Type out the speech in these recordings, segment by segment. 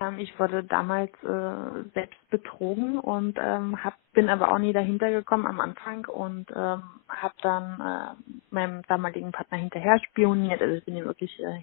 Ähm, ich wurde damals äh, selbst betrogen und ähm, hab, bin aber auch nie dahinter gekommen am Anfang und ähm, habe dann äh, meinem damaligen Partner hinterher spioniert. Also ich bin ihm wirklich äh,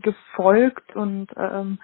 gefolgt und ähm,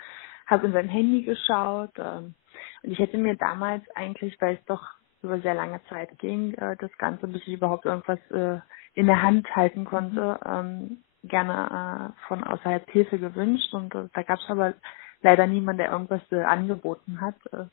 habe in sein Handy geschaut. Ähm, und ich hätte mir damals eigentlich, weil es doch über sehr lange Zeit ging, äh, das Ganze, bis ich überhaupt irgendwas äh, in der Hand halten konnte, ähm, gerne äh, von außerhalb Hilfe gewünscht. Und äh, da gab es aber leider niemand, der irgendwas äh, angeboten hat. Äh.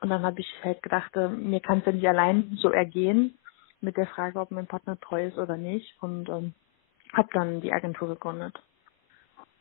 Und dann habe ich halt gedacht, äh, mir kann es ja nicht allein so ergehen mit der Frage, ob mein Partner treu ist oder nicht. Und ähm, habe dann die Agentur gegründet.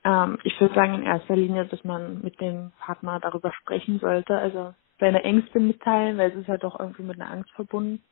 Ähm, ich würde sagen in erster Linie, dass man mit dem Partner darüber sprechen sollte, also seine Ängste mitteilen, weil es ist ja halt doch irgendwie mit einer Angst verbunden.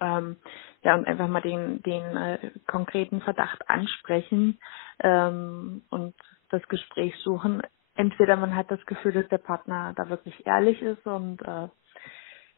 Ähm, ja, und einfach mal den, den äh, konkreten Verdacht ansprechen ähm, und das Gespräch suchen. Entweder man hat das Gefühl, dass der Partner da wirklich ehrlich ist und äh,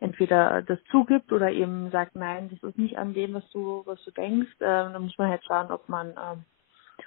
entweder das zugibt oder eben sagt, nein, das ist nicht an dem, was du, was du denkst. Äh, dann muss man halt schauen, ob man äh,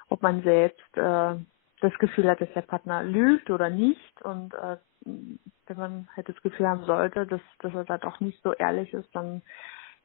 ob man selbst äh, das Gefühl hat, dass der Partner lügt oder nicht. Und äh, wenn man halt das Gefühl haben sollte, dass, dass er da doch nicht so ehrlich ist, dann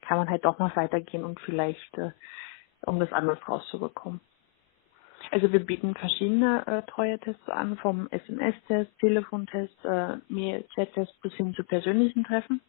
kann man halt doch noch weitergehen und vielleicht, äh, um das anders rauszubekommen. Also wir bieten verschiedene äh, Treue-Tests an, vom SMS-Test, Telefontest, äh, Mail-Chat-Test bis hin zu persönlichen Treffen.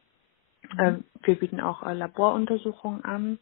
Mhm. Ähm, wir bieten auch äh, Laboruntersuchungen an.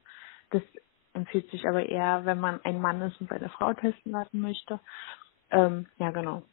Das empfiehlt sich aber eher, wenn man ein Mann ist und bei der Frau testen lassen möchte. Ähm, ja, genau.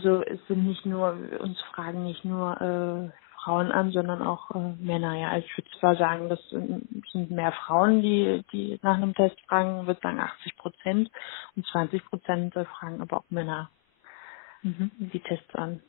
Also es sind nicht nur, uns fragen nicht nur äh, Frauen an, sondern auch äh, Männer. Ja, also ich würde zwar sagen, das sind, mehr Frauen, die, die nach einem Test fragen, würde sagen 80 Prozent und 20 Prozent fragen aber auch Männer mhm. die Tests an.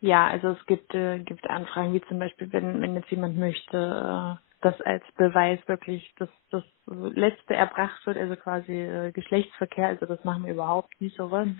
Ja, also es gibt, äh, gibt Anfragen, wie zum Beispiel, wenn, wenn jetzt jemand möchte, äh, dass als Beweis wirklich das, das Letzte erbracht wird, also quasi äh, Geschlechtsverkehr, also das machen wir überhaupt nicht sowas. Mhm.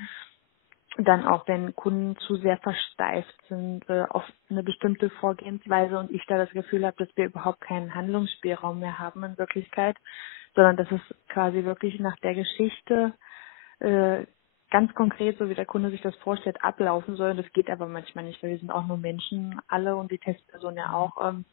Dann auch, wenn Kunden zu sehr versteift sind äh, auf eine bestimmte Vorgehensweise und ich da das Gefühl habe, dass wir überhaupt keinen Handlungsspielraum mehr haben in Wirklichkeit, sondern dass es quasi wirklich nach der Geschichte äh, ganz konkret, so wie der Kunde sich das vorstellt, ablaufen soll. Und das geht aber manchmal nicht, weil wir sind auch nur Menschen, alle und die Testperson ja auch. Ähm,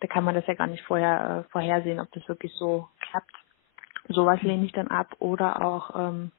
da kann man das ja gar nicht vorher äh, vorhersehen, ob das wirklich so klappt. Sowas lehne ich dann ab. Oder auch, ähm,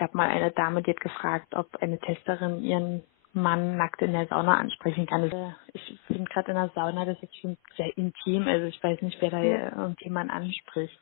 gab mal eine Dame, die hat gefragt, ob eine Testerin ihren Mann nackt in der Sauna ansprechen kann. Also ich bin gerade in der Sauna, das ist schon sehr intim. Also ich weiß nicht, wer da irgendjemand anspricht.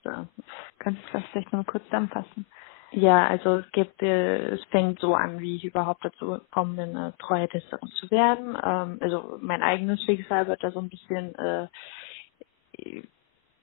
Könntest du das vielleicht nur kurz zusammenfassen? Ja, also es gibt, äh, es fängt so an, wie ich überhaupt dazu gekommen bin, eine treue Testerin zu werden. Ähm, also mein eigenes Schicksal wird da so ein bisschen äh,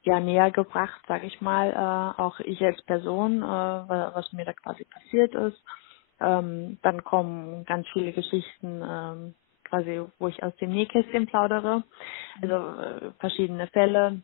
ja näher gebracht, sag ich mal, äh, auch ich als Person, äh, was mir da quasi passiert ist. Ähm, dann kommen ganz viele Geschichten, ähm, quasi, wo ich aus dem Nähkästchen plaudere. Also äh, verschiedene Fälle,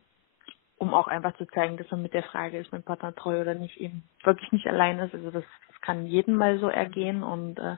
um auch einfach zu zeigen, dass man mit der Frage, ist mein Partner treu oder nicht, eben wirklich nicht allein ist. Also das, das kann jedem mal so ergehen und äh,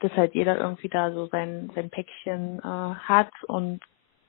dass halt jeder irgendwie da so sein, sein Päckchen äh, hat und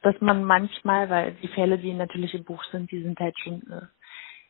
dass man manchmal, weil die Fälle, die natürlich im Buch sind, die sind halt schon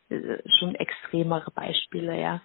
äh, äh schon extremere Beispiele, ja.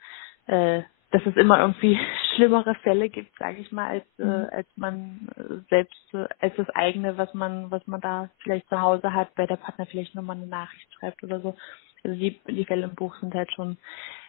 Äh, dass es immer irgendwie schlimmere Fälle gibt, sage ich mal, als äh, mhm. als man äh, selbst äh, als das eigene, was man was man da vielleicht zu Hause hat, bei der Partner vielleicht nochmal eine Nachricht schreibt oder so. Also die die Fälle im Buch sind halt schon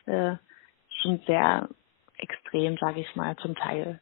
äh, schon sehr extrem, sage ich mal, zum Teil.